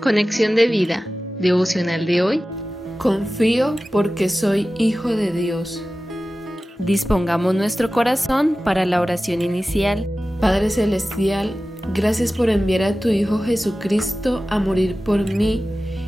Conexión de vida, devocional de hoy. Confío porque soy hijo de Dios. Dispongamos nuestro corazón para la oración inicial. Padre Celestial, gracias por enviar a tu Hijo Jesucristo a morir por mí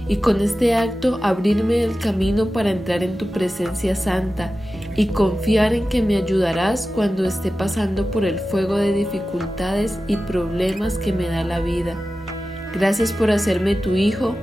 y con este acto abrirme el camino para entrar en tu presencia santa y confiar en que me ayudarás cuando esté pasando por el fuego de dificultades y problemas que me da la vida. Gracias por hacerme tu hijo,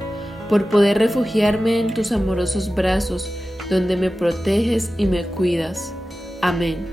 por poder refugiarme en tus amorosos brazos, donde me proteges y me cuidas. Amén.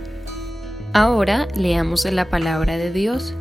Ahora leamos la palabra de Dios.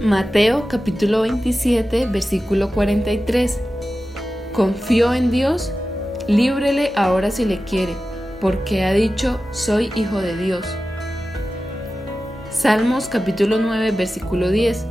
Mateo capítulo 27 versículo 43. Confío en Dios, líbrele ahora si le quiere, porque ha dicho, soy hijo de Dios. Salmos capítulo 9 versículo 10.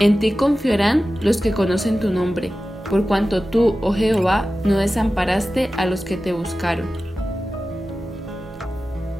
En ti confiarán los que conocen tu nombre, por cuanto tú, oh Jehová, no desamparaste a los que te buscaron.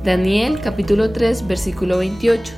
Daniel capítulo 3 versículo 28.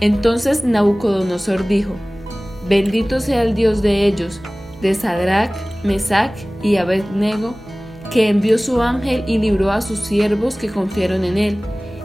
Entonces Nabucodonosor dijo, Bendito sea el Dios de ellos, de Sadrach, Mesach y Abednego, que envió su ángel y libró a sus siervos que confiaron en él,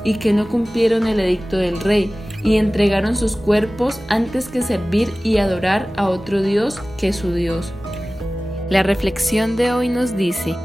y que no cumplieron el edicto del rey, y entregaron sus cuerpos antes que servir y adorar a otro Dios que su Dios. La reflexión de hoy nos dice,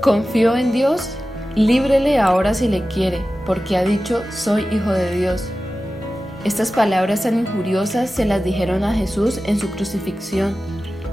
Confío en Dios, líbrele ahora si le quiere, porque ha dicho, soy hijo de Dios. Estas palabras tan injuriosas se las dijeron a Jesús en su crucifixión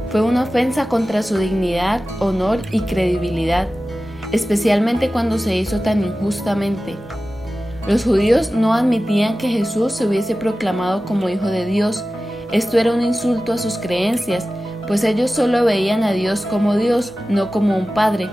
fue una ofensa contra su dignidad, honor y credibilidad, especialmente cuando se hizo tan injustamente. Los judíos no admitían que Jesús se hubiese proclamado como Hijo de Dios. Esto era un insulto a sus creencias, pues ellos solo veían a Dios como Dios, no como un Padre.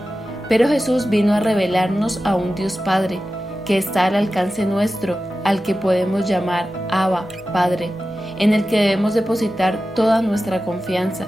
Pero Jesús vino a revelarnos a un Dios Padre, que está al alcance nuestro, al que podemos llamar Abba, Padre, en el que debemos depositar toda nuestra confianza.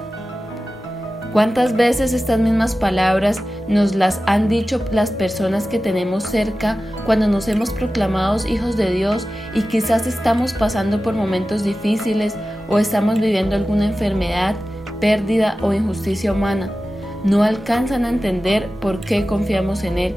¿Cuántas veces estas mismas palabras nos las han dicho las personas que tenemos cerca cuando nos hemos proclamado hijos de Dios y quizás estamos pasando por momentos difíciles o estamos viviendo alguna enfermedad, pérdida o injusticia humana? No alcanzan a entender por qué confiamos en Él.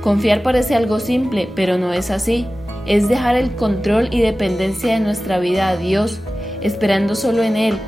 Confiar parece algo simple, pero no es así. Es dejar el control y dependencia de nuestra vida a Dios, esperando solo en Él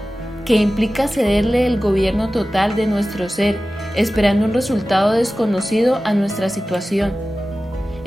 que implica cederle el gobierno total de nuestro ser, esperando un resultado desconocido a nuestra situación.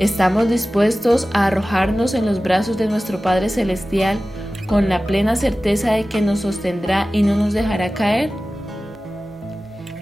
¿Estamos dispuestos a arrojarnos en los brazos de nuestro Padre Celestial con la plena certeza de que nos sostendrá y no nos dejará caer?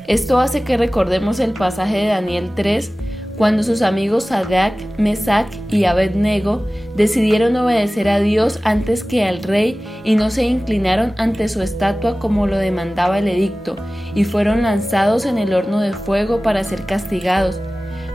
Esto hace que recordemos el pasaje de Daniel 3 cuando sus amigos Sadrach, Mesach y Abednego decidieron obedecer a Dios antes que al rey y no se inclinaron ante su estatua como lo demandaba el edicto, y fueron lanzados en el horno de fuego para ser castigados.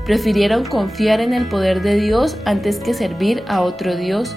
Prefirieron confiar en el poder de Dios antes que servir a otro Dios.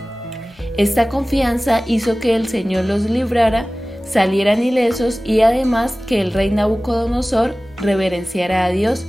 Esta confianza hizo que el Señor los librara, salieran ilesos y además que el rey Nabucodonosor reverenciara a Dios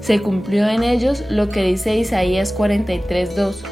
se cumplió en ellos lo que dice Isaías 43:2.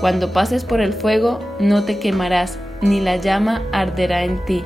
Cuando pases por el fuego, no te quemarás, ni la llama arderá en ti.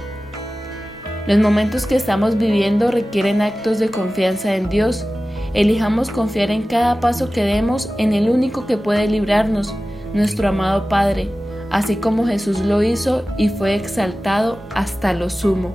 Los momentos que estamos viviendo requieren actos de confianza en Dios. Elijamos confiar en cada paso que demos en el único que puede librarnos, nuestro amado Padre, así como Jesús lo hizo y fue exaltado hasta lo sumo.